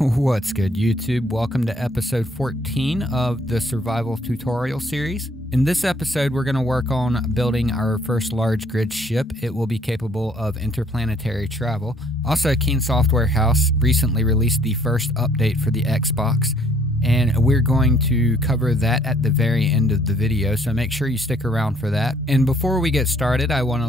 What's good, YouTube? Welcome to episode 14 of the survival tutorial series. In this episode, we're going to work on building our first large grid ship. It will be capable of interplanetary travel. Also, Keen Software House recently released the first update for the Xbox, and we're going to cover that at the very end of the video, so make sure you stick around for that. And before we get started, I want to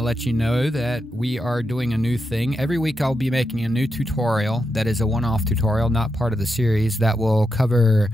let you know that we are doing a new thing. Every week I'll be making a new tutorial that is a one-off tutorial, not part of the series, that will cover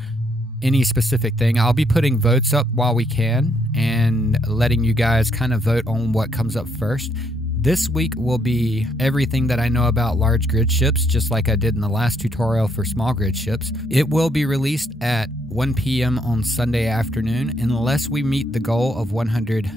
any specific thing. I'll be putting votes up while we can and letting you guys kind of vote on what comes up first. This week will be everything that I know about large grid ships, just like I did in the last tutorial for small grid ships. It will be released at 1 p.m. on Sunday afternoon, unless we meet the goal of 100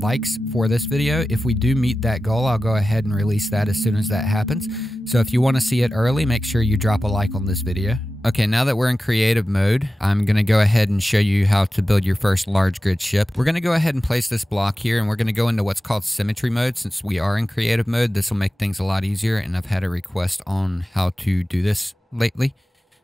likes for this video. If we do meet that goal, I'll go ahead and release that as soon as that happens. So if you want to see it early, make sure you drop a like on this video. Okay, now that we're in creative mode, I'm going to go ahead and show you how to build your first large grid ship. We're going to go ahead and place this block here, and we're going to go into what's called symmetry mode. Since we are in creative mode, this will make things a lot easier, and I've had a request on how to do this lately.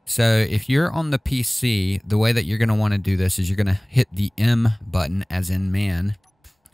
So if you're on the PC, the way that you're going to want to do this is you're going to hit the M button, as in man,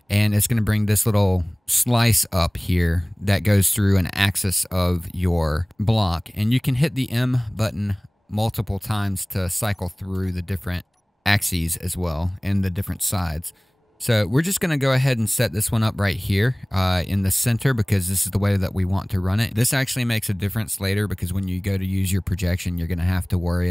and it's going to bring this little slice up here that goes through an axis of your block. And you can hit the M button multiple times to cycle through the different axes as well and the different sides. So we're just going to go ahead and set this one up right here uh, in the center because this is the way that we want to run it. This actually makes a difference later because when you go to use your projection, you're going to have to worry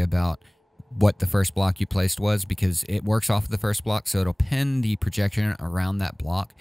about what the first block you placed was because it works off of the first block. So it'll pin the projection around that block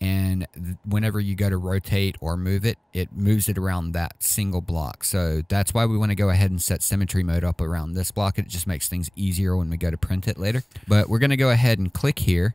and whenever you go to rotate or move it, it moves it around that single block. So that's why we want to go ahead and set symmetry mode up around this block. It just makes things easier when we go to print it later. But we're going to go ahead and click here,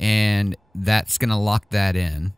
and that's going to lock that in.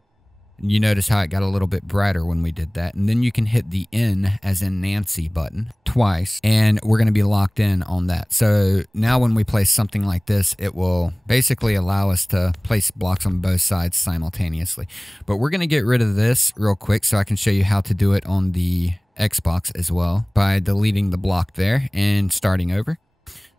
You notice how it got a little bit brighter when we did that. And then you can hit the N as in Nancy button twice and we're going to be locked in on that. So now when we place something like this, it will basically allow us to place blocks on both sides simultaneously. But we're going to get rid of this real quick so I can show you how to do it on the Xbox as well by deleting the block there and starting over.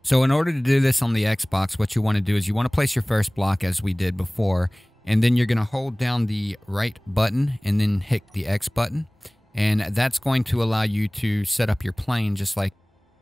So in order to do this on the Xbox, what you want to do is you want to place your first block as we did before and then you're going to hold down the right button and then hit the X button. And that's going to allow you to set up your plane just like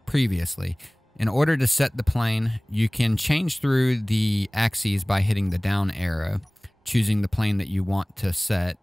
previously. In order to set the plane, you can change through the axes by hitting the down arrow, choosing the plane that you want to set.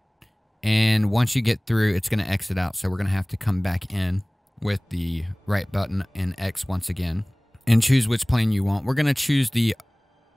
And once you get through, it's going to exit out. So we're going to have to come back in with the right button and X once again and choose which plane you want. We're going to choose the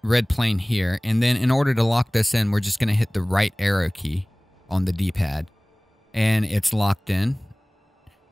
red plane here. And then in order to lock this in, we're just going to hit the right arrow key on the D-pad. And it's locked in.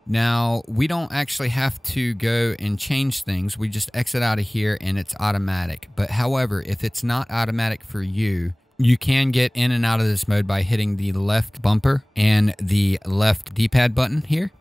Now, we don't actually have to go and change things. We just exit out of here and it's automatic. But however, if it's not automatic for you, you can get in and out of this mode by hitting the left bumper and the left D-pad button here.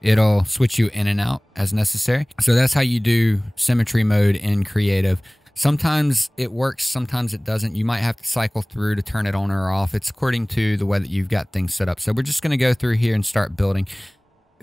It'll switch you in and out as necessary. So that's how you do symmetry mode in creative. Sometimes it works, sometimes it doesn't. You might have to cycle through to turn it on or off. It's according to the way that you've got things set up. So we're just going to go through here and start building.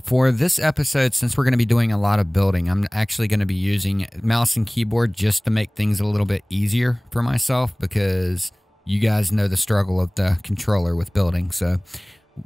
For this episode, since we're going to be doing a lot of building, I'm actually going to be using mouse and keyboard just to make things a little bit easier for myself because you guys know the struggle of the controller with building. So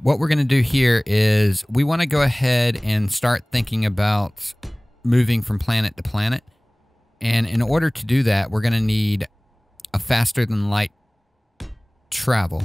what we're going to do here is we want to go ahead and start thinking about moving from planet to planet. And in order to do that, we're going to need a faster than light travel.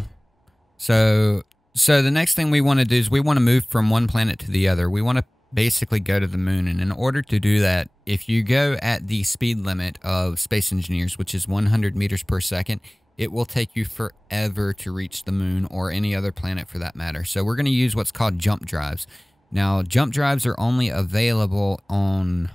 So, so the next thing we want to do is we want to move from one planet to the other. We want to basically go to the moon. And in order to do that, if you go at the speed limit of Space Engineers, which is 100 meters per second, it will take you forever to reach the moon or any other planet for that matter. So we're going to use what's called jump drives. Now, jump drives are only available on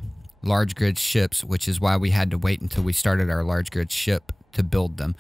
large grid ships, which is why we had to wait until we started our large grid ship to build them.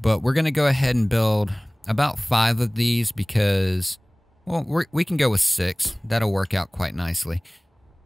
But we're going to go ahead and build about five of these because, well, we can go with six. That'll work out quite nicely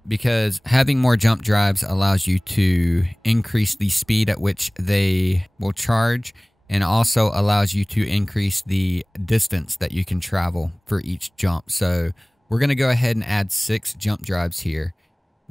because having more jump drives allows you to increase the speed at which they will charge and also allows you to increase the distance that you can travel for each jump. So we're going to go ahead and add six jump drives here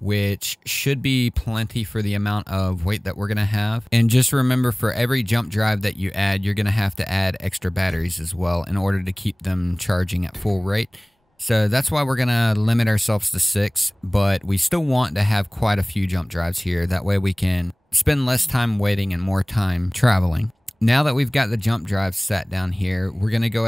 which should be plenty for the amount of weight that we're going to have. And just remember for every jump drive that you add, you're going to have to add extra batteries as well in order to keep them charging at full rate. So that's why we're going to limit ourselves to six, but we still want to have quite a few jump drives here. That way we can spend less time waiting and more time traveling. Now that we've got the jump drives set down here, we're going to go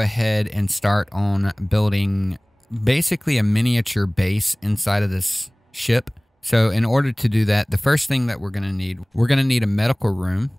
ahead and start on building basically a miniature base inside of this ship. So in order to do that, the first thing that we're going to need, we're going to need a medical room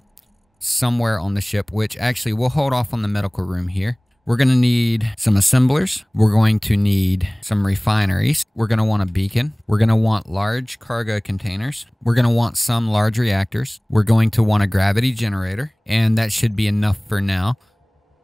somewhere on the ship, which actually we'll hold off on the medical room here. We're going to need some assemblers. We're going to need some refineries. We're going to want a beacon. We're going to want large cargo containers. We're going to want some large reactors. We're going to want a gravity generator, and that should be enough for now.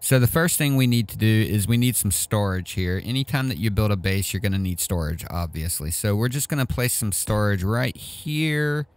So the first thing we need to do is we need some storage here. Anytime that you build a base, you're going to need storage, obviously. So we're just going to place some storage right here.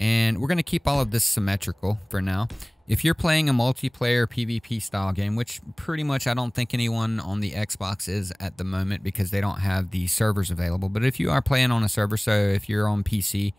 And we're going to keep all of this symmetrical for now. If you're playing a multiplayer PvP style game, which pretty much I don't think anyone on the Xbox is at the moment because they don't have the servers available. But if you are playing on a server, so if you're on PC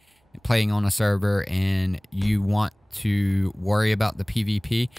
playing on a server and you want to worry about the PvP,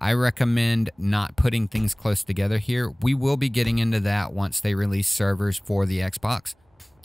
I recommend not putting things close together here. We will be getting into that once they release servers for the Xbox.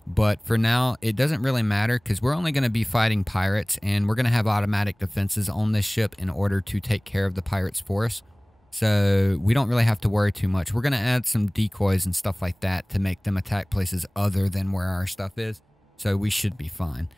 But for now, it doesn't really matter because we're only going to be fighting pirates and we're going to have automatic defenses on this ship in order to take care of the pirates for us. So we don't really have to worry too much. We're going to add some decoys and stuff like that to make them attack places other than where our stuff is. So we should be fine.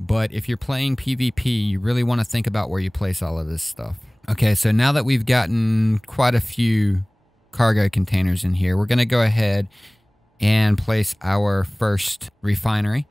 But if you're playing PvP, you really want to think about where you place all of this stuff. Okay, so now that we've gotten quite a few cargo containers in here, we're going to go ahead and place our first refinery.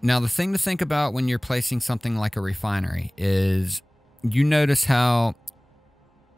Now, the thing to think about when you're placing something like a refinery is you notice how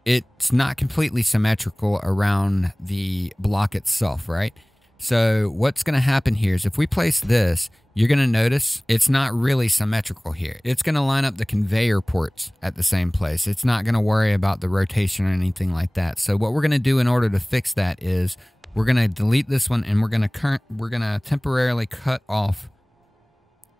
it's not completely symmetrical around the block itself, right? So what's going to happen here is if we place this, you're going to notice it's not really symmetrical here. It's going to line up the conveyor ports at the same place. It's not going to worry about the rotation or anything like that. So what we're going to do in order to fix that is we're going to delete this one and we're going to current we're going to temporarily cut off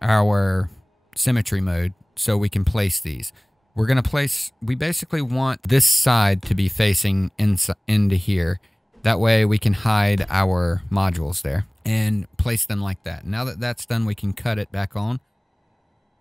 our symmetry mode so we can place these. We're going to place we basically want this side to be facing into here that way we can hide our modules there and place them like that. Now that that's done, we can cut it back on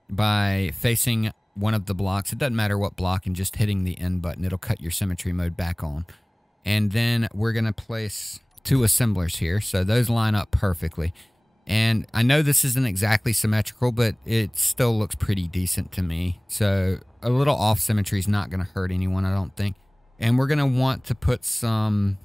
by facing one of the blocks. It doesn't matter what block and just hitting the N button. It'll cut your symmetry mode back on. And then we're going to place two assemblers here. So those line up perfectly. And I know this isn't exactly symmetrical, but it still looks pretty decent to me. So a little off symmetry is not going to hurt anyone, I don't think. And we're going to want to put some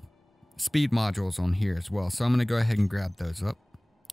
speed modules on here as well. So I'm going to go ahead and grab those up.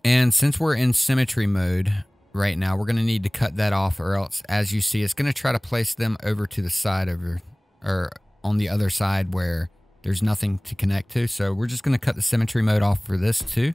And since we're in symmetry mode right now, we're going to need to cut that off or else, as you see, it's going to try to place them over to the side over or on the other side where there's nothing to connect to. So we're just going to cut the symmetry mode off for this too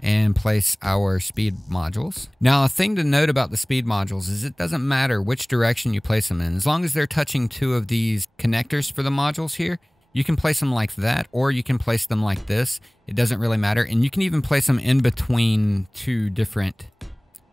and place our speed modules. Now, a thing to note about the speed modules is it doesn't matter which direction you place them in. As long as they're touching two of these connectors for the modules here, you can place them like that, or you can place them like this. It doesn't really matter. And you can even place them in between two different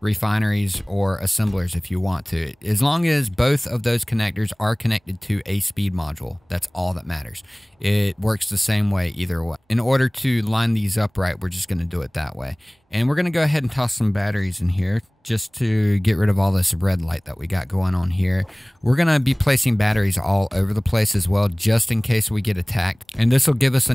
refineries or assemblers if you want to. As long as both of those connectors are connected to a speed module, that's all that matters. It works the same way either way. In order to line these up right, we're just going to do it that way. And we're going to go ahead and toss some batteries in here just to get rid of all this red light that we got going on here. We're going to be placing batteries all over the place as well, just in case we get attacked. And this will give us a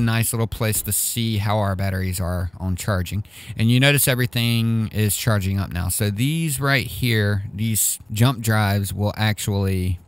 nice little place to see how our batteries are on charging. And you notice everything is charging up now. So these right here, these jump drives will actually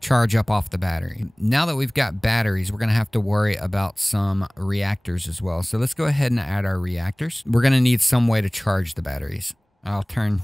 charge up off the battery. Now that we've got batteries, we're going to have to worry about some reactors as well. So let's go ahead and add our reactors. We're going to need some way to charge the batteries. I'll turn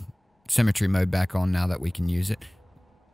symmetry mode back on now that we can use it.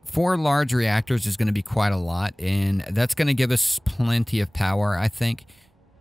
Four large reactors is going to be quite a lot, and that's going to give us plenty of power, I think.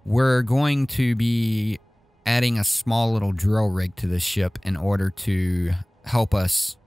We're going to be adding a small little drill rig to this ship in order to help us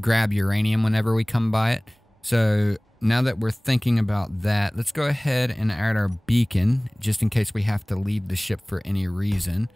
grab uranium whenever we come by it. So now that we're thinking about that, let's go ahead and add our beacon just in case we have to leave the ship for any reason.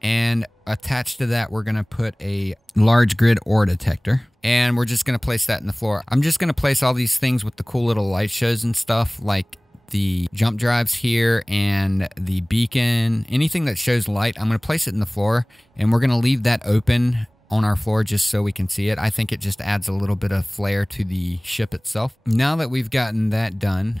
And attached to that, we're going to put a large grid ore detector. And we're just going to place that in the floor. I'm just going to place all these things with the cool little light shows and stuff like the jump drives here and the beacon, anything that shows light, I'm going to place it in the floor and we're going to leave that open on our floor just so we can see it. I think it just adds a little bit of flair to the ship itself. Now that we've gotten that done,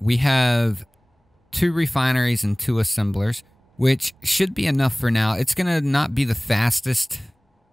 we have two refineries and two assemblers, which should be enough for now. It's going to not be the fastest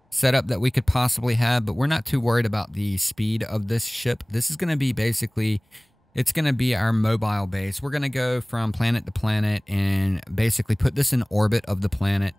setup that we could possibly have, but we're not too worried about the speed of this ship. This is going to be basically it's going to be our mobile base. We're going to go from planet to planet and basically put this in orbit of the planet.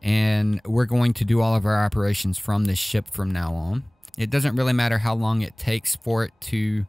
And we're going to do all of our operations from this ship from now on. It doesn't really matter how long it takes for it to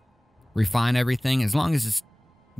refine everything. As long as it's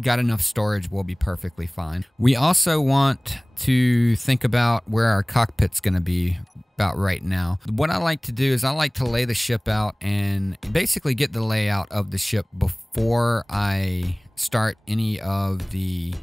got enough storage, we'll be perfectly fine. We also want to think about where our cockpit's going to be about right now. What I like to do is I like to lay the ship out and basically get the layout of the ship before I start any of the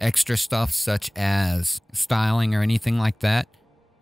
extra stuff such as styling or anything like that.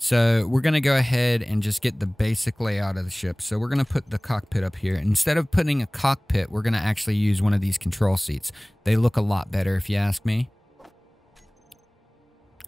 So we're going to go ahead and just get the basic layout of the ship. So we're going to put the cockpit up here. Instead of putting a cockpit, we're going to actually use one of these control seats. They look a lot better if you ask me.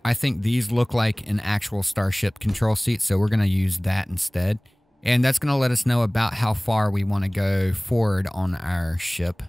I think these look like an actual Starship control seat, so we're going to use that instead. And that's going to let us know about how far we want to go forward on our ship.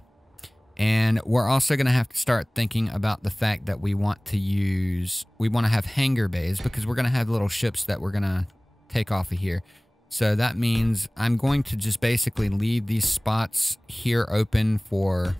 And we're also going to have to start thinking about the fact that we want to use, we want to have hangar bays because we're going to have little ships that we're going to take off of here. So that means I'm going to just basically leave these spots here open for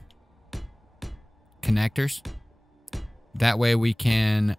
connectors. That way we can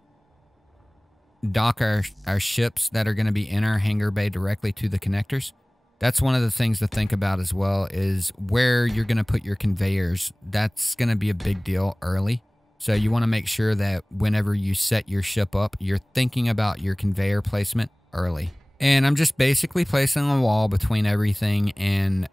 dock our, our ships that are going to be in our hangar bay directly to the connectors. That's one of the things to think about as well is where you're going to put your conveyors. That's going to be a big deal early. So you want to make sure that whenever you set your ship up, you're thinking about your conveyor placement early. And I'm just basically placing a wall between everything and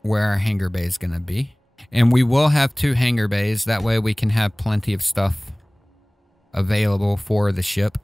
where our hangar bay is going to be. And we will have two hangar bays. That way we can have plenty of stuff available for the ship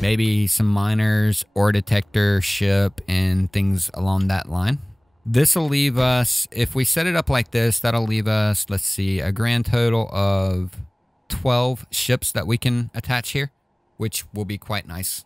maybe some miners, ore detector, ship, and things along that line. This will leave us, if we set it up like this, that'll leave us, let's see, a grand total of 12 ships that we can attach here, which will be quite nice.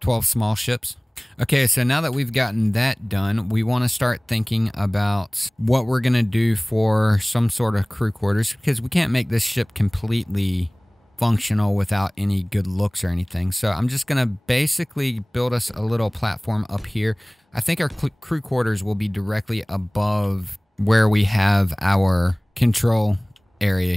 12 small ships. Okay, so now that we've gotten that done, we want to start thinking about what we're going to do for some sort of crew quarters because we can't make this ship completely functional without any good looks or anything. So I'm just going to basically build us a little platform up here. I think our crew quarters will be directly above where we have our control area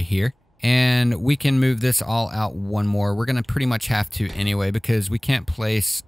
here. And we can move this all out one more. We're going to pretty much have to anyway because we can't place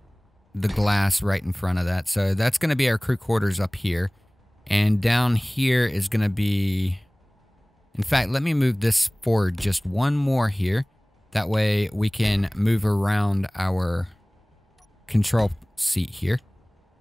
the glass right in front of that. So that's going to be our crew quarters up here. And down here is going to be... In fact, let me move this forward just one more here. That way we can move around our control seat here.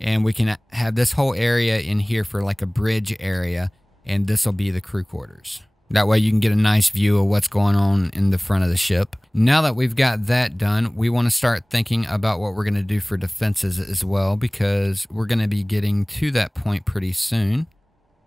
And we can have this whole area in here for like a bridge area. And this will be the crew quarters. That way you can get a nice view of what's going on in the front of the ship. Now that we've got that done, we want to start thinking about what we're going to do for defenses as well because we're going to be getting to that point pretty soon.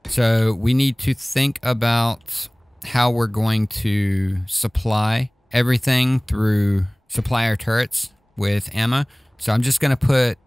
So we need to think about how we're going to supply everything through supplier turrets with ammo. So I'm just going to put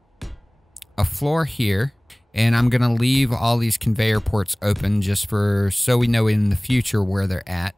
a floor here and I'm going to leave all these conveyor ports open just for so we know in the future where they're at.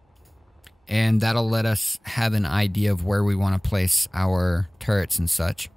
And that'll let us have an idea of where we want to place our turrets and such.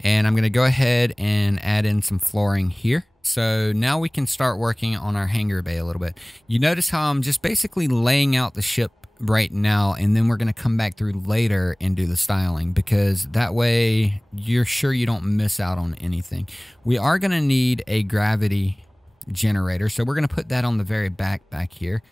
And I'm going to go ahead and add in some flooring here. So now we can start working on our hangar bay a little bit. You notice how I'm just basically laying out the ship right now and then we're going to come back through later and do the styling because that way you're sure you don't miss out on anything. We are going to need a gravity generator so we're going to put that on the very back back here.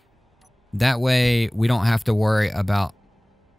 That way we don't have to worry about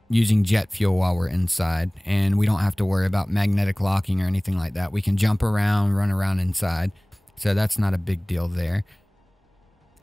using jet fuel while we're inside and we don't have to worry about magnetic locking or anything like that. We can jump around, run around inside. So that's not a big deal there.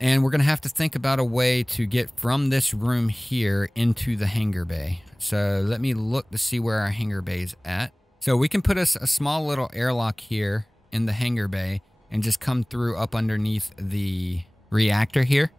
And we're going to have to think about a way to get from this room here into the hangar bay. So let me look to see where our hangar bay is at. So we can put us a small little airlock here in the hangar bay and just come through up underneath the reactor here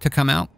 to come out.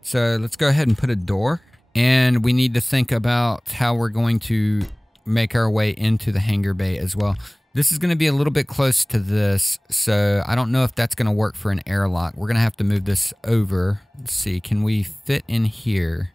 So let's go ahead and put a door. And we need to think about how we're going to make our way into the hangar bay as well. This is going to be a little bit close to this, so I don't know if that's going to work for an airlock. We're going to have to move this over. Let's see, can we fit in here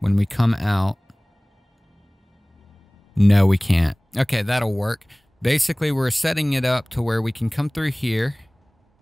when we come out? No, we can't. Okay, that'll work. Basically, we're setting it up to where we can come through here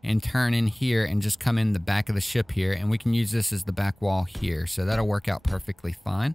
and turn in here and just come in the back of the ship here, and we can use this as the back wall here, so that'll work out perfectly fine.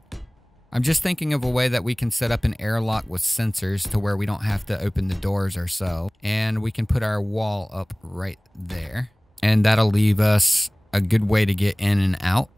I'm just thinking of a way that we can set up an airlock with sensors to where we don't have to open the doors ourselves. And we can put our wall up right there. And that'll leave us a good way to get in and out.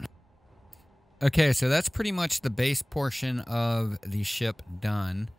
Okay, so that's pretty much the base portion of the ship done.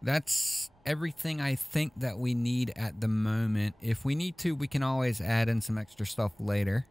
That's everything I think that we need at the moment. If we need to, we can always add in some extra stuff later.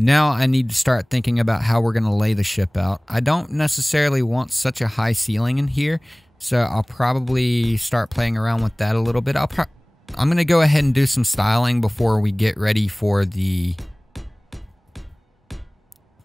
Now I need to start thinking about how we're going to lay the ship out. I don't necessarily want such a high ceiling in here, so I'll probably start playing around with that a little bit. I'll I'm going to go ahead and do some styling before we get ready for the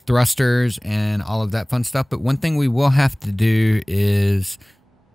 thrusters and all of that fun stuff. But one thing we will have to do is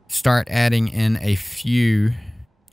start adding in a few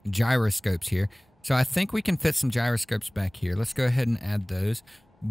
gyroscopes here. So I think we can fit some gyroscopes back here. Let's go ahead and add those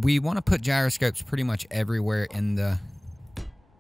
we want to put gyroscopes pretty much everywhere in the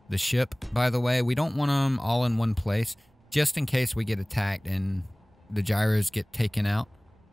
the ship by the way. We don't want them all in one place just in case we get attacked and the gyros get taken out.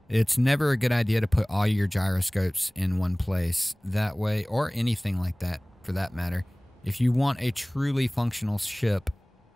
It's never a good idea to put all your gyroscopes in one place that way or anything like that for that matter. If you want a truly functional ship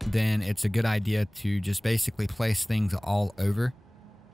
then it's a good idea to just basically place things all over.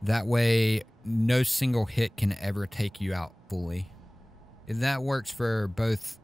That way no single hit can ever take you out fully that works for both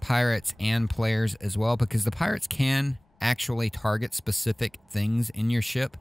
pirates and players as well because the pirates can actually target specific things in your ship.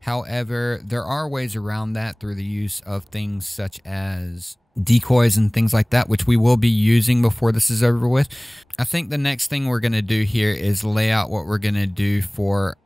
However, there are ways around that through the use of things such as decoys and things like that, which we will be using before this is over with. I think the next thing we're going to do here is lay out what we're going to do for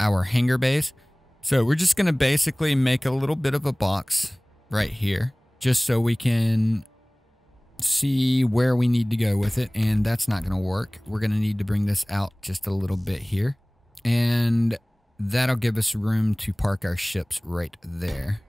our hangar base. So we're just going to basically make a little bit of a box right here just so we can see where we need to go with it and that's not going to work. We're going to need to bring this out just a little bit here and that'll give us room to park our ships right there.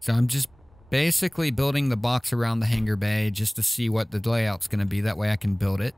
So I'm just basically building the box around the hangar bay just to see what the layout's going to be. That way I can build it.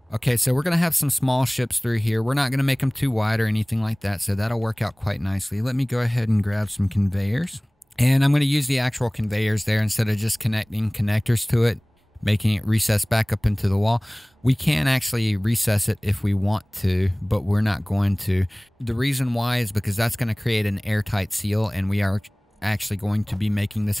Okay so we're going to have some small ships through here. We're not going to make them too wide or anything like that so that'll work out quite nicely. Let me go ahead and grab some conveyors and I'm going to use the actual conveyors there instead of just connecting connectors to it, making it recess back up into the wall. We can actually recess it if we want to, but we're not going to. The reason why is because that's going to create an airtight seal, and we are actually going to be making this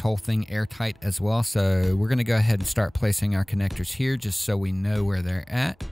whole thing airtight as well. So we're going to go ahead and start placing our connectors here just so we know where they're at.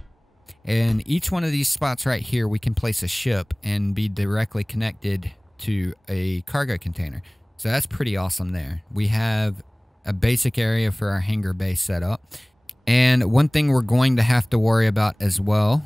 And each one of these spots right here, we can place a ship and be directly connected to a cargo container. So that's pretty awesome there. We have a basic area for our hangar bay set up. And one thing we're going to have to worry about as well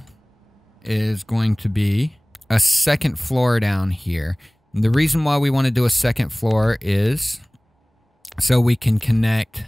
is going to be a second floor down here. And the reason why we want to do a second floor is so we can connect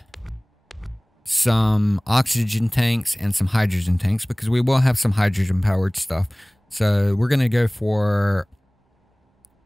some oxygen tanks and some hydrogen tanks because we will have some hydrogen powered stuff. So we're going to go for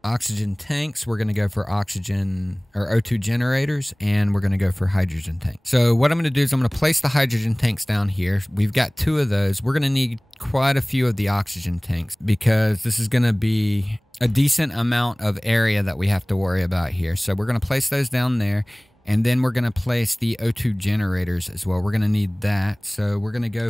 oxygen tanks. We're going to go for oxygen or O2 generators, and we're going to go for hydrogen tanks. So what I'm going to do is I'm going to place the hydrogen tanks down here. We've got two of those. We're going to need quite a few of the oxygen tanks because this is going to be a decent amount of area that we have to worry about here. So we're going to place those down there. And then we're going to place the O2 generators as well. We're going to need that. So we're going to go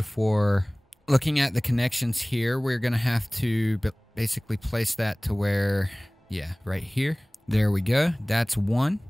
for looking at the connections here. We're going to have to basically place that to where yeah, right here. There we go. That's one.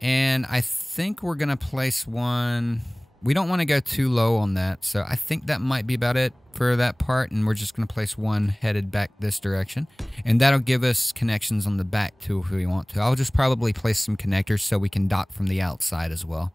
And I think we're going to place one... We don't want to go too low on that, so I think that might be about it for that part, and we're just going to place one headed back this direction. And that'll give us connections on the back too if we want to. I'll just probably place some connectors so we can dock from the outside as well.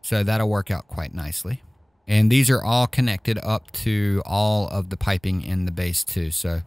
So that'll work out quite nicely. And these are all connected up to all of the piping in the base too. So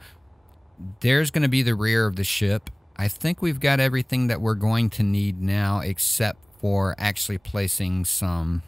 there's going to be the rear of the ship. I think we've got everything that we're going to need now except for actually placing some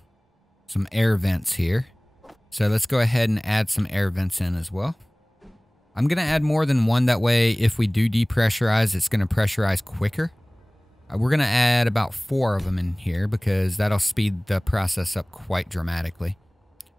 some air vents here. So let's go ahead and add some air vents in as well. I'm going to add more than one. That way, if we do depressurize, it's going to pressurize quicker. Uh, we're going to add about four of them in here because that'll speed the process up quite dramatically.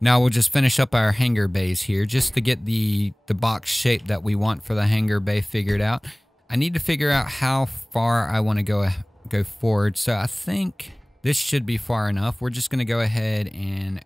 Now we'll just finish up our hangar bays here just to get the, the box shape that we want for the hangar bay figured out. I need to figure out how far I want to go, eh, go forward. So I think this should be far enough. We're just going to go ahead and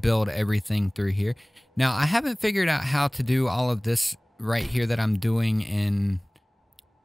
build everything through here. Now, I haven't figured out how to do all of this right here that I'm doing in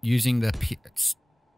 using the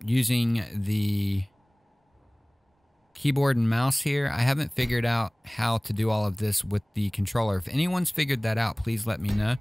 using the keyboard and mouse here. I haven't figured out how to do all of this with the controller. If anyone's figured that out, please let me know.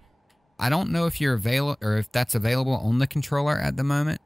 I don't know if you're available or if that's available on the controller at the moment,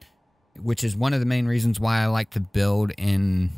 which is one of the main reasons why I like to build in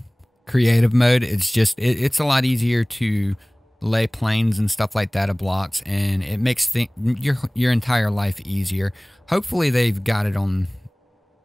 creative mode. It's just it, it's a lot easier to lay planes and stuff like that of blocks and it makes your your entire life easier. Hopefully they've got it on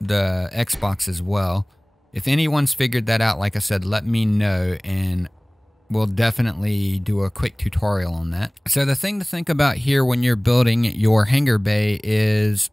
the Xbox as well. If anyone's figured that out, like I said, let me know and we'll definitely do a quick tutorial on that. So the thing to think about here when you're building your hangar bay is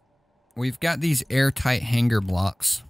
we've got these airtight hangar blocks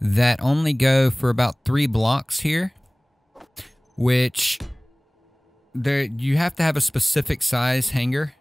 that only go for about three blocks here, which there you have to have a specific size hangar.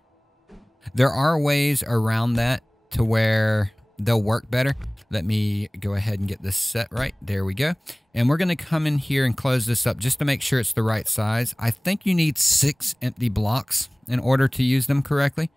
There are ways around that to where they'll work better. Let me go ahead and get this set right. There we go. And we're going to come in here and close this up just to make sure it's the right size. I think you need six empty blocks in order to use them correctly.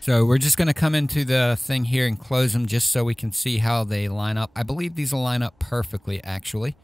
So we're just going to come into the thing here and close them just so we can see how they line up. I believe these will line up perfectly, actually.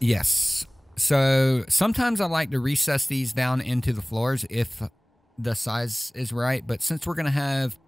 Yes. So sometimes I like to recess these down into the floors if the size is right. But since we're going to have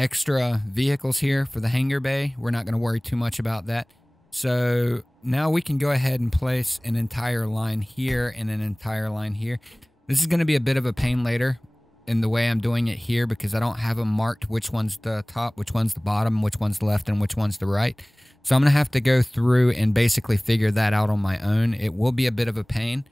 extra vehicles here for the hangar bay, we're not going to worry too much about that. So now we can go ahead and place an entire line here and an entire line here. This is going to be a bit of a pain later in the way I'm doing it here because I don't have them marked which one's the top, which one's the bottom, which one's the left, and which one's the right. So I'm going to have to go through and basically figure that out on my own. It will be a bit of a pain,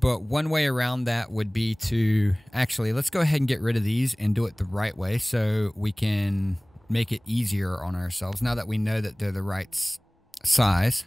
but one way around that would be to actually, let's go ahead and get rid of these and do it the right way so we can make it easier on ourselves now that we know that they're the right size.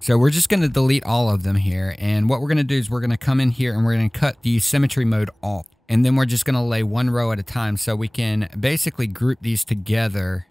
So we're just going to delete all of them here. And what we're going to do is we're going to come in here and we're going to cut the symmetry mode off. And then we're just going to lay one row at a time so we can basically group these together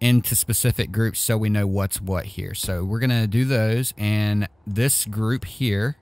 into specific groups so we know what's what here. So we're going to do those. And this group here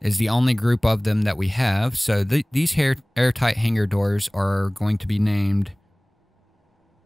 is the only group of them that we have. So th these hair airtight hangar doors are going to be named.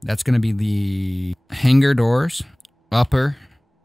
That's going to be the hangar doors upper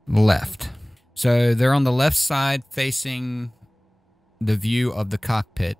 left. So they're on the left side facing the view of the cockpit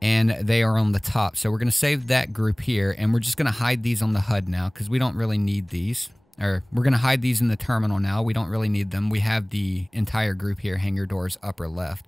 and they are on the top. So we're going to save that group here, and we're just going to hide these on the HUD now because we don't really need these. Or we're going to hide these in the terminal now. We don't really need them. We have the entire group here, hangar doors upper left.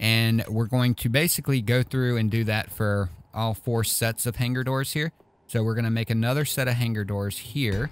And we're going to basically go through and do that for all four sets of hangar doors here. So we're going to make another set of hangar doors here.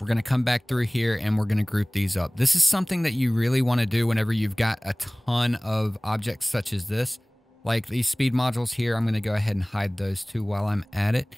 We're going to come back through here and we're going to group these up. This is something that you really want to do whenever you've got a ton of objects such as this like these speed modules here, I'm going to go ahead and hide those too while I'm at it.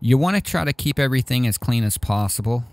You want to try to keep everything as clean as possible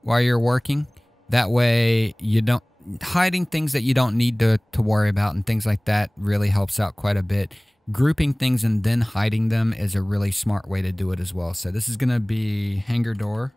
while you're working. That way you don't, hiding things that you don't need to, to worry about and things like that really helps out quite a bit. Grouping things and then hiding them is a really smart way to do it as well. So this is going to be hangar door,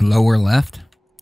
lower left,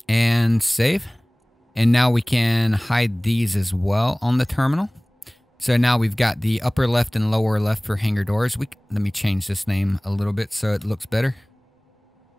and save. And now we can hide these as well on the terminal. So now we've got the upper left and lower left for hangar doors. We Let me change this name a little bit so it looks better.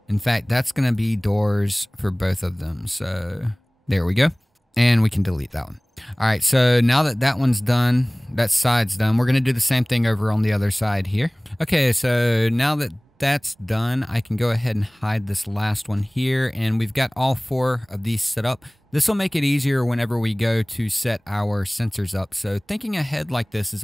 In fact, that's going to be doors for both of them. So there we go. And we can delete that one. All right, so now that that one's done, that side's done, we're going to do the same thing over on the other side here. Okay, so now that that's done, I can go ahead and hide this last one here. And we've got all four of these set up. This will make it easier whenever we go to set our sensors up. So thinking ahead like this is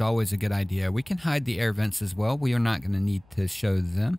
always a good idea. We can hide the air vents as well. We are not going to need to show them.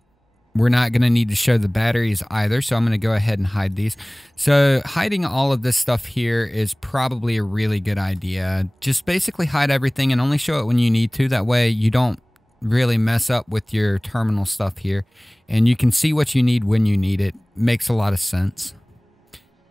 We're not going to need to show the batteries either, so I'm going to go ahead and hide these. So hiding all of this stuff here is probably a really good idea. Just basically hide everything and only show it when you need to. That way you don't really mess up with your terminal stuff here. And you can see what you need when you need it. Makes a lot of sense.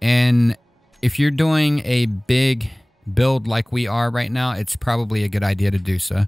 And if you're doing a big build like we are right now, it's probably a good idea to do so.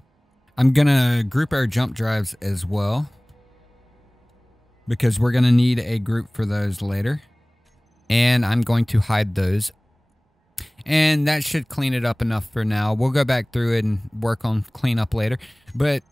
I'm going to group our jump drives as well because we're going to need a group for those later. And I'm going to hide those. And that should clean it up enough for now. We'll go back through it and work on cleanup later. But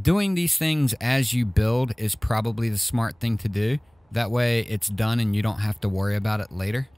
doing these things as you build is probably the smart thing to do. That way it's done and you don't have to worry about it later.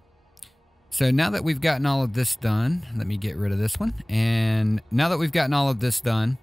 So now that we've gotten all of this done, let me get rid of this one. And now that we've gotten all of this done,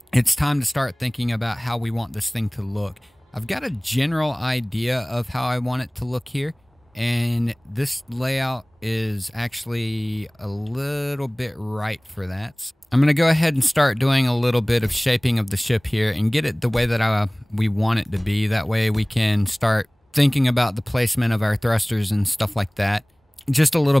it's time to start thinking about how we want this thing to look. I've got a general idea of how I want it to look here. And this layout is actually a little bit right for that. I'm going to go ahead and start doing a little bit of shaping of the ship here and get it the way that I, we want it to be. That way we can start thinking about the placement of our thrusters and stuff like that. Just a little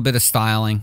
bit of styling.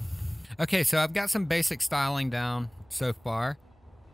Okay, so I've got some basic styling down so far.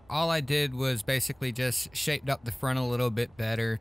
All I did was basically just shaped up the front a little bit better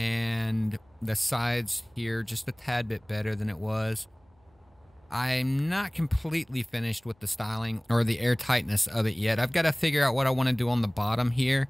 and the sides here just a tad bit better than it was. I'm not completely finished with the styling or the air tightness of it yet. I've got to figure out what I want to do on the bottom here.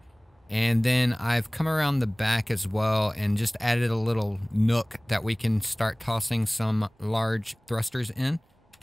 And then I've come around the back as well and just added a little nook that we can start tossing some large thrusters in.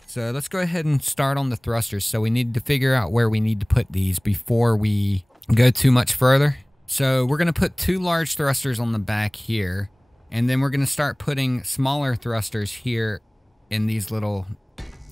So let's go ahead and start on the thrusters. So we need to figure out where we need to put these before we go too much further. So we're going to put two large thrusters on the back here. And then we're going to start putting smaller thrusters here in these little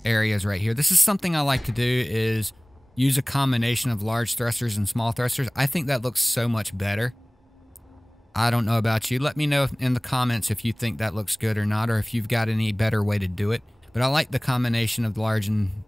areas right here. This is something I like to do is use a combination of large thrusters and small thrusters. I think that looks so much better. I don't know about you. Let me know in the comments if you think that looks good or not, or if you've got any better way to do it. But I like the combination of large and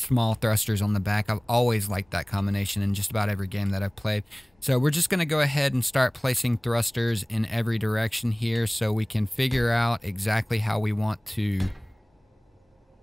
small thrusters on the back. I've always liked that combination in just about every game that I've played. So we're just going to go ahead and start placing thrusters in every direction here so we can figure out exactly how we want to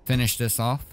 finish this off.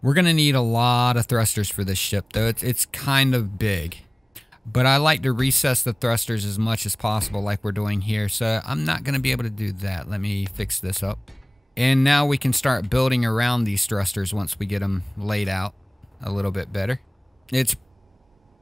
We're going to need a lot of thrusters for this ship though. It's, it's kind of big. But I like to recess the thrusters as much as possible like we're doing here. So I'm not going to be able to do that. Let me fix this up. And now we can start building around these thrusters once we get them laid out a little bit better. It's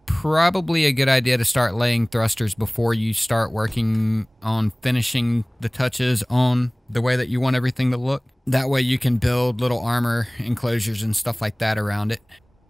probably a good idea to start laying thrusters before you start working on finishing the touches on the way that you want everything to look. That way you can build little armor enclosures and stuff like that around it.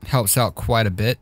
Helps out quite a bit.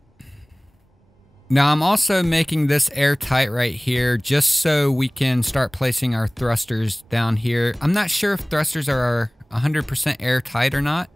Now I'm also making this airtight right here just so we can start placing our thrusters down here. I'm not sure if thrusters are 100% airtight or not.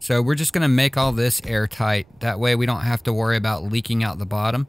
So we're just going to make all this airtight. That way we don't have to worry about leaking out the bottom.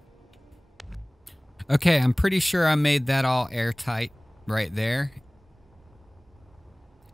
Okay, I'm pretty sure I made that all airtight right there.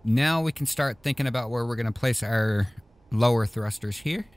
Now we can start thinking about where we're going to place our lower thrusters here.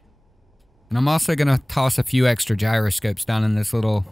And I'm also going to toss a few extra gyroscopes down in this little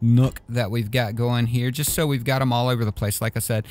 nook that we've got going here, just so we've got them all over the place, like I said,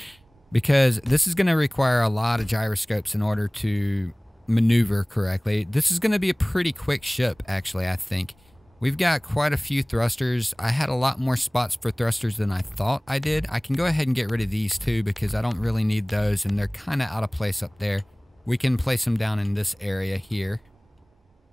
because this is going to require a lot of gyroscopes in order to maneuver correctly. This is going to be a pretty quick ship, actually, I think. We've got quite a few thrusters. I had a lot more spots for thrusters than I thought I did. I can go ahead and get rid of these too because I don't really need those and they're kind of out of place up there. We can place them down in this area here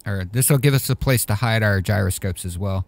or this will give us a place to hide our gyroscopes as well.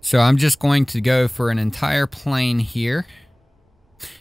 So I'm just going to go for an entire plane here.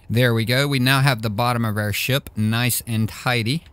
There we go. We now have the bottom of our ship nice and tidy.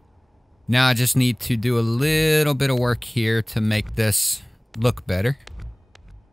Now I just need to do a little bit of work here to make this look better.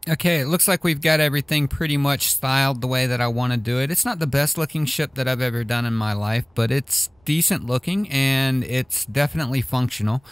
Okay, it looks like we've got everything pretty much styled the way that I want to do it. It's not the best looking ship that I've ever done in my life, but it's decent looking and it's definitely functional.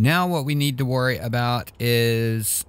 Now what we need to worry about is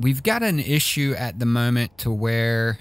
we've got an issue at the moment to where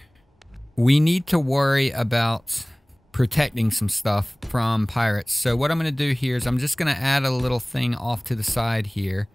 we need to worry about protecting some stuff from pirates. So what I'm going to do here is I'm just going to add a little thing off to the side here.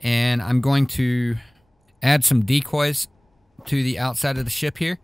And I'm going to add some decoys to the outside of the ship here.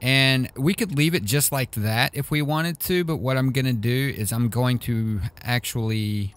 And we could leave it just like that if we wanted to. But what I'm going to do is I'm going to actually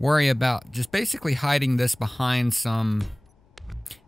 worry about just basically hiding this behind some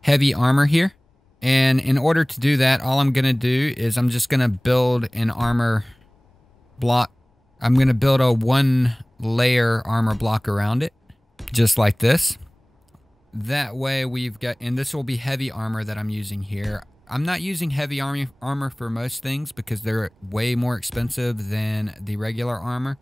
heavy armor here. And in order to do that, all I'm going to do is I'm just going to build an armor block. I'm going to build a one layer armor block around it, just like this. That way we've got, and this will be heavy armor that I'm using here. I'm not using heavy armor, armor for most things because they're way more expensive than the regular armor.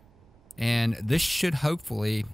And this should hopefully,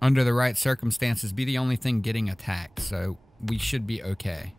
under the right circumstances, be the only thing getting attacked. So we should be okay.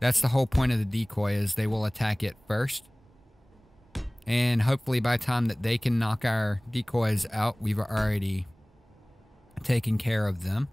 That's the whole point of the decoy is they will attack it first. And hopefully by time that they can knock our decoys out, we've already taken care of them.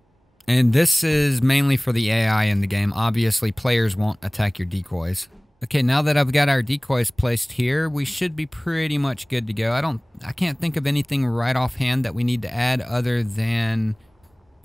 And this is mainly for the AI in the game. Obviously, players won't attack your decoys. Okay, now that I've got our decoys placed here, we should be pretty much good to go. I don't, I can't think of anything right offhand that we need to add other than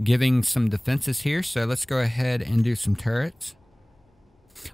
giving some defenses here. So let's go ahead and do some turrets.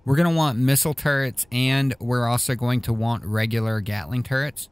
We're going to want missile turrets and we're also going to want regular Gatling turrets.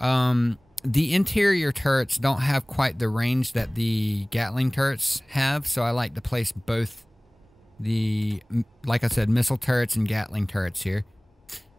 Um, the interior turrets don't have quite the range that the Gatling turrets have, so I like to place both the, like I said, missile turrets and Gatling turrets here.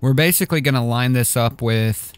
We're basically going to line this up with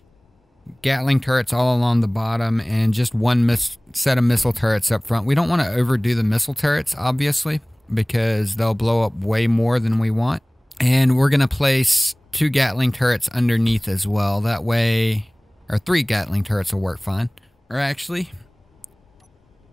Gatling turrets all along the bottom and just one set of missile turrets up front. We don't want to overdo the missile turrets, obviously, because they'll blow up way more than we want. And we're going to place two Gatling turrets underneath as well. That way, or three Gatling turrets will work fine. Or actually,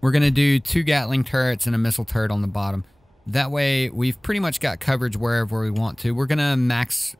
we're going to do two Gatling turrets and a missile turret on the bottom. That way, we've pretty much got coverage wherever we want to. We're going to max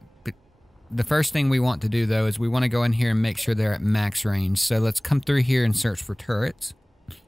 the first thing we want to do though is we want to go in here and make sure they're at max range. So let's come through here and search for turrets.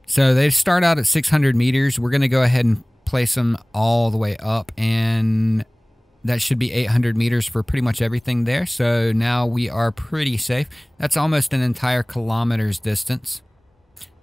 So they start out at 600 meters. We're going to go ahead and place them all the way up and that should be 800 meters for pretty much everything there. So now we are pretty safe. That's almost an entire kilometer's distance.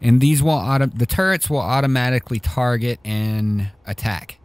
And these will auto the turrets will automatically target and attack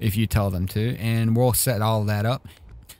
if you tell them to. And we'll set all that up.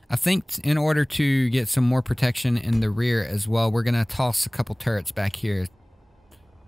I think in order to get some more protection in the rear as well, we're going to toss a couple turrets back here.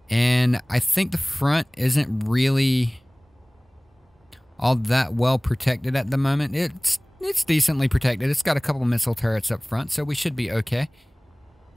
And I think the front isn't really all that well protected at the moment. It's it's decently protected. It's got a couple missile turrets up front, so we should be okay.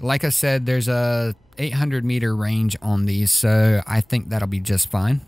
Like I said, there's a 800 meter range on these, so I think that'll be just fine.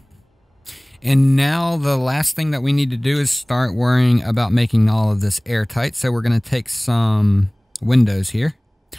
And now the last thing that we need to do is start worrying about making all of this airtight. So we're going to take some windows here.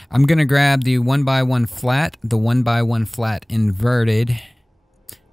I'm going to grab the 1 by one flat, the 1 by one flat inverted,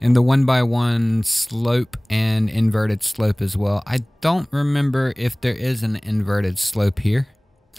and the 1 by one slope and inverted slope as well. I don't remember if there is an inverted slope here.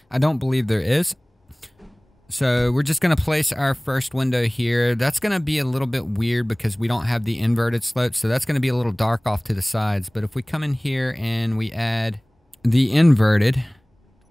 I don't believe there is. So we're just going to place our first window here. That's going to be a little bit weird because we don't have the inverted slope. So that's going to be a little dark off to the sides. But if we come in here and we add the inverted,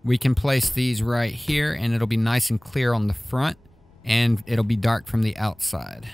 we can place these right here and it'll be nice and clear on the front and it'll be dark from the outside.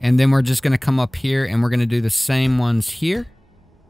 And then we're just going to come up here and we're going to do the same ones here.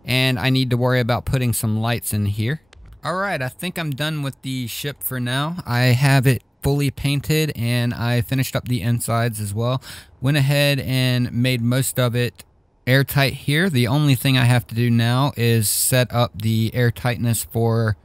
And I need to worry about putting some lights in here. All right, I think I'm done with the ship for now. I have it fully painted and I finished up the insides as well. Went ahead and made most of it airtight here. The only thing I have to do now is set up the airtightness for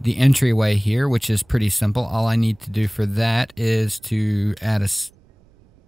the entryway here, which is pretty simple. All I need to do for that is to add a,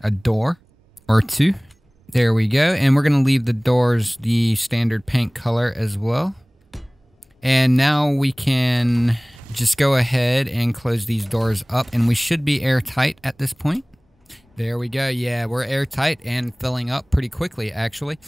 a door or two. There we go. And we're going to leave the doors the standard paint color as well. And now we can just go ahead and close these doors up and we should be airtight at this point. There we go. Yeah, we're airtight and filling up pretty quickly actually.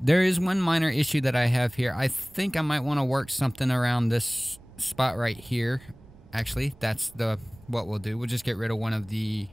There is one minor issue that I have here. I think I might want to work something around this spot right here. Actually, that's the what we'll do. We'll just get rid of one of the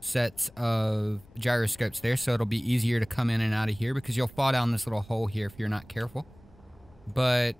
sets of gyroscopes there so it'll be easier to come in and out of here because you'll fall down this little hole here if you're not careful. But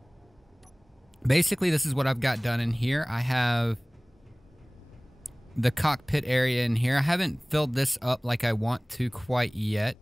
basically this is what I've got done in here. I have the cockpit area in here. I haven't filled this up like I want to quite yet.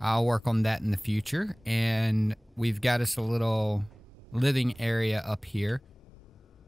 I'll work on that in the future. And we've got us a little living area up here.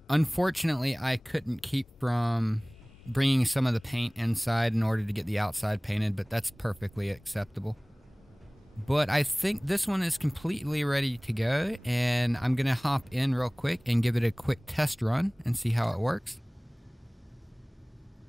Unfortunately, I couldn't keep from bringing some of the paint inside in order to get the outside painted, but that's perfectly acceptable. But I think this one is completely ready to go, and I'm to hop in real quick and give it a quick test run and see how it works.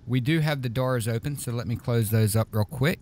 We do have the doors open, so let me close those up real quick.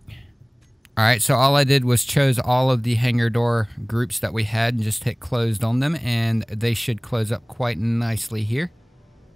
All right, so all I did was chose all of the hangar door groups that we had and just hit closed on them, and they should close up quite nicely here.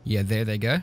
Yeah, there they go.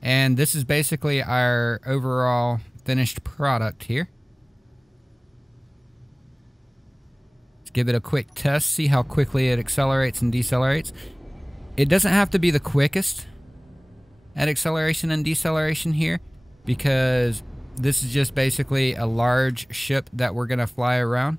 And this is basically our overall finished product here. Give it a quick test, see how quickly it accelerates and decelerates. It doesn't have to be the quickest at acceleration and deceleration here because this is just basically a large ship that we're going to fly around.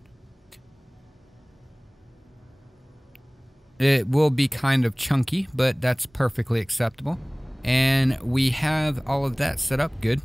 It will be kind of chunky, but that's perfectly acceptable. And we have all of that set up good.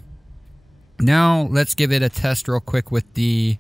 Now let's give it a test real quick with the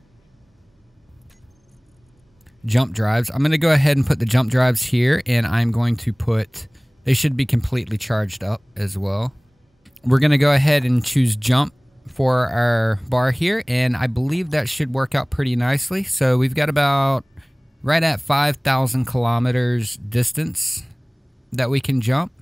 jump drives. I'm going to go ahead and put the jump drives here and I'm going to put, they should be completely charged up as well. We're going to go ahead and choose jump for our bar here and I believe that should work out pretty nicely. So we've got about right at 5,000 kilometers distance that we can jump.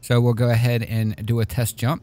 So we'll go ahead and do a test jump.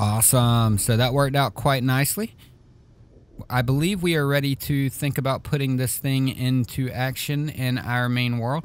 Awesome. So that worked out quite nicely. I believe we are ready to think about putting this thing into action in our main world.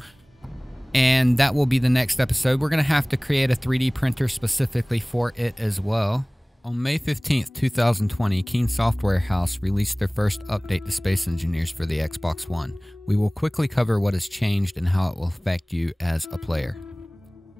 And that will be the next episode. We're going to have to create a 3D printer specifically for it as well. On May 15th, 2020, Keen Software House released their first update to Space Engineers for the Xbox One. We will quickly cover what has changed and how it will affect you as a player.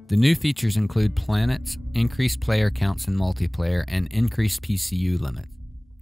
The new features include planets, increased player counts in multiplayer, and increased PCU limits.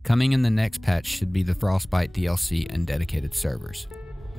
Coming in the next patch should be the Frostbite DLC and dedicated servers.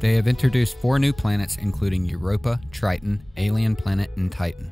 They have introduced four new planets including Europa, Triton, Alien Planet, and Titan.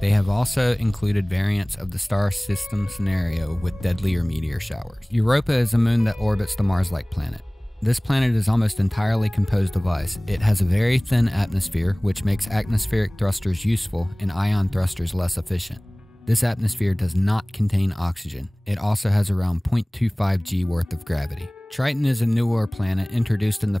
They have also included variants of the star system scenario with deadlier meteor showers. Europa is a moon that orbits the Mars-like planet. This planet is almost entirely composed of ice. It has a very thin atmosphere, which makes atmospheric thrusters useful and ion thrusters less efficient. This atmosphere does not contain oxygen. It also has around 0.25 g worth of gravity. Triton is a newer planet introduced in the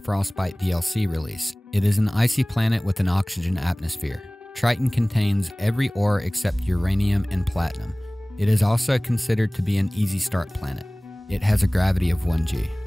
Frostbite DLC release. It is an icy planet with an oxygen atmosphere. Triton contains every ore except uranium and platinum. It is also considered to be an easy start planet. It has a gravity of 1g.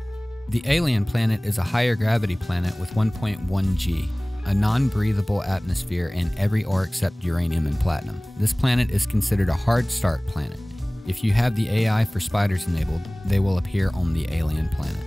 The alien planet is a higher gravity planet with 1.1 g, a non breathable atmosphere, and every ore except uranium and platinum. This planet is considered a hard start planet. If you have the AI for spiders enabled, they will appear on the alien planet.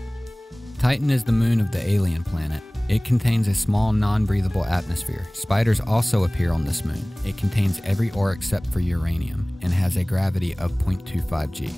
Titan is the moon of the alien planet. It contains a small non-breathable atmosphere. Spiders also appear on this moon. It contains every ore except for uranium and has a gravity of 0.25 g.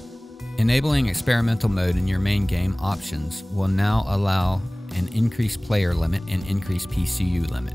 Enabling experimental mode in your main game options will now allow an increased player limit and increased PCU limit.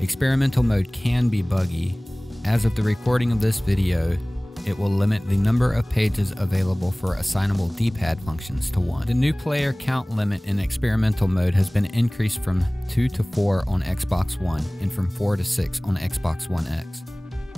Experimental mode can be buggy. As of the recording of this video, it will limit the number of pages available for assignable D-pad functions to 1. The new player count limit in experimental mode has been increased from 2 to 4 on Xbox One and from 4 to 6 on Xbox One X.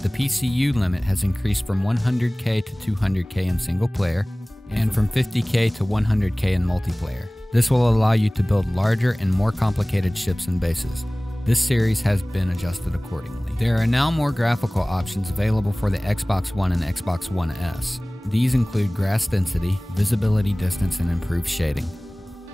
The PCU limit has increased from 100k to 200k in single player and from 50k to 100k in multiplayer. This will allow you to build larger and more complicated ships and bases. This series has been adjusted accordingly. There are now more graphical options available for the Xbox One and Xbox One S. These include grass density, visibility distance, and improved shading.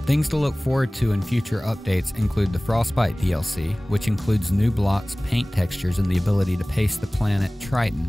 Things to look forward to in future updates include the Frostbite DLC, which includes new blocks, paint textures, and the ability to paste the planet Triton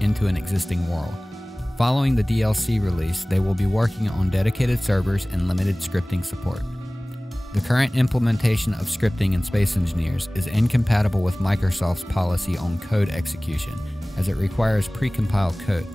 into an existing world. Following the DLC release, they will be working on dedicated servers and limited scripting support. The current implementation of scripting in Space Engineers is incompatible with Microsoft's policy on code execution, as it requires precompiled code.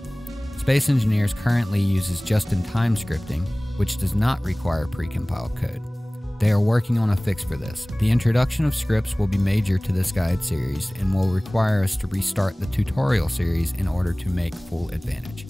Space Engineers currently uses just in time scripting, which does not require precompiled code. They are working on a fix for this. The introduction of scripts will be major to this guide series and will require us to restart the tutorial series in order to make full advantage.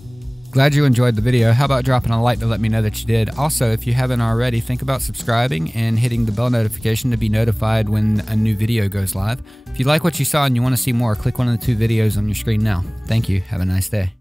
Glad you enjoyed the video. How about dropping a like to let me know that you did? Also, if you haven't already, think about subscribing and hitting the bell notification to be notified when a new video goes live. If you like what you saw and you want to see more, click one of the two videos on your screen now. Thank you. Have a nice day.